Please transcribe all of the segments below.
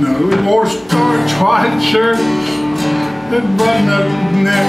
No, he wore starch white shirt and button up neck.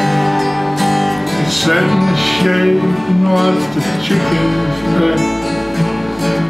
He sat in the shade and watched the chickens peck.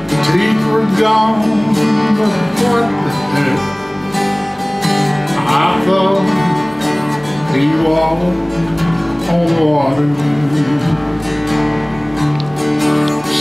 The teeth were gone, but what the heck? I thought he walked on water.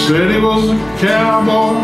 Said he was a cowboy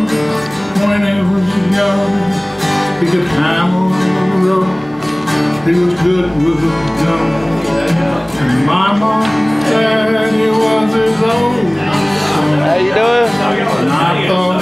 when he was young. He could hammer a rope. He was good with a gun. And my mom said he was his son. How you doing? And I thought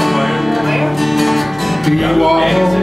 he walked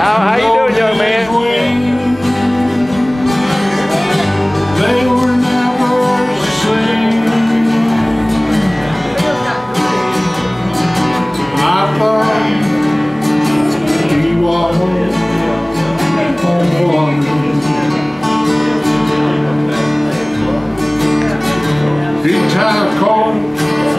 How, how you doing, young man?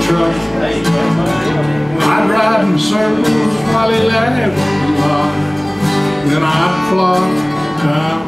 Trouble. I'd ride in circles while he laughed a lot. Then I'd flop down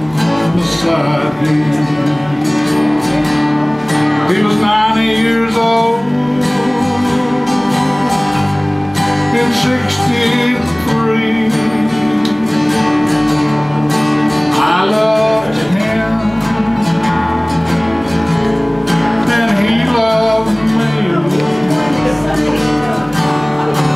beside him. He was 90 years old in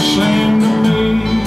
Seemed to me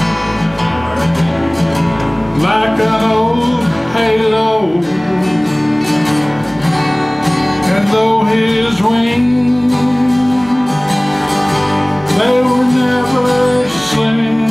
like an old halo. And though his wings, they were never seen.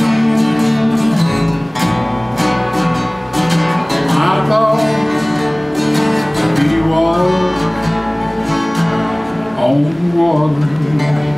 I thought he walked on water.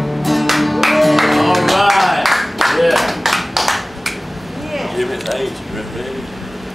Give it age, ready?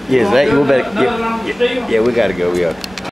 Yeah, Zach, you better. Another one Yeah, yeah, we gotta go. Yeah.